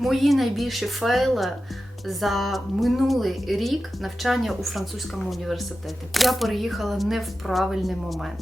Мої найбільші фейли за минулий рік навчання у французькому університеті. Я переїхала не в правильний момент.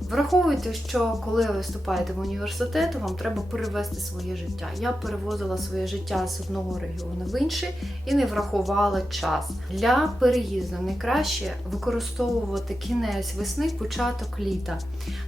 Враховуйте, що коли ви вступаєте в університет, вам треба перевести своє життя. Я перевозила своє життя з одного регіону в інший і не врахувала час. Для переїзду найкраще використовувати кінець весни, початок літа.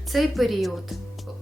Цей період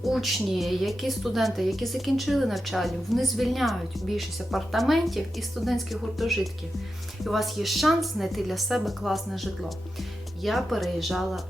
учні, які студенти, які закінчили навчання, вони звільняють більшість апартаментів і студентських гуртожитків. І у вас є шанс знайти для себе класне житло. Я переїжджала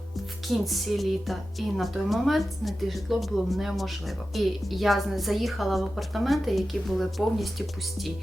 кінці літа, і на той момент знайти житло було неможливо. І я заїхала в апартаменти, які були повністю пусті.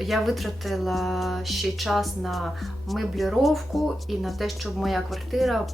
Я витратила ще час на мебліровку і на те, щоб моя квартира,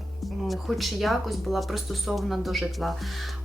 хоч якось, була пристосована до житла.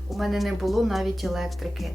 У мене не було навіть електрики,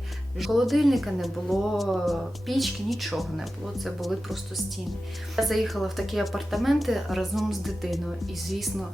холодильника не було, пічки, нічого не було. Це були просто стіни. Я заїхала в такі апартаменти разом з дитиною, і звісно,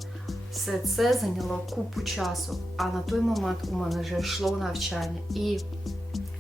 все це зайняло купу часу. А на той момент у мене вже йшло навчання. І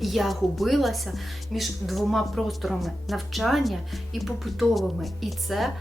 я губилася між двома просторами навчання і побутовими. І це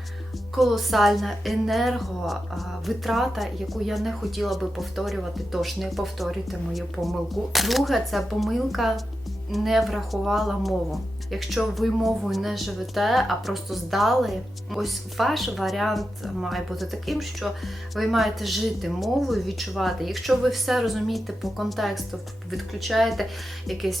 колосальна енерговитрата, яку я не хотіла би повторювати. Тож не повторюйте мою помилку. Друге, це помилка не врахувала мову. Якщо ви мовою не живете, а просто здали, ось ваш варіант має бути таким, що ви маєте жити мовою, відчувати. Якщо ви все розумієте по контексту, відключаєте якийсь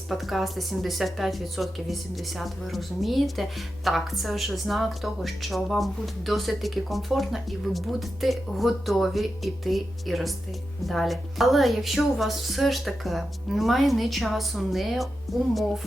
подкаст, 75%, 80% ви розумієте, так, це вже знак того, що вам буде досить таки комфортно, і ви будете готові йти і рости далі. Але якщо у вас все ж таки немає ні часу, ні умов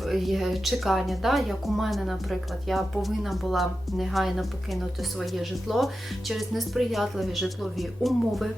чекання, да, як у мене, наприклад, я повинна була негайно покинути своє житло через несприятливі житлові умови.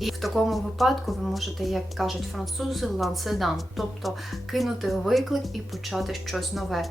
І в такому випадку ви можете, як кажуть французи, ланседан, тобто кинути виклик і почати щось нове.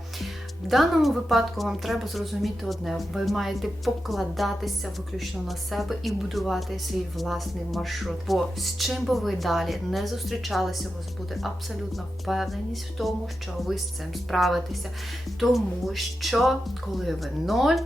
В даному випадку вам треба зрозуміти одне: ви маєте покладатися виключно на себе і будувати свій власний маршрут. Бо з чим би ви далі не зустрічалися, у вас буде абсолютна впевненість в тому, що ви з цим справитеся. Тому що коли ви ноль,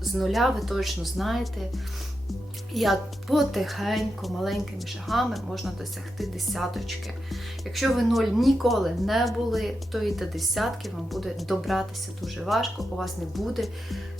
з нуля ви точно знаєте. Як потихеньку, маленькими шагами можна досягти десяточки. Якщо ви ноль ніколи не були, то і до десятки вам буде добратися дуже важко. У вас не буде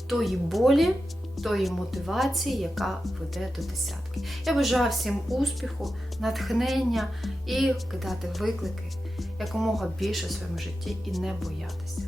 тої болі, тої мотивації, яка веде до десятки. Я бажаю всім успіху, натхнення і кидати виклики якомога більше в своєму житті і не боятися.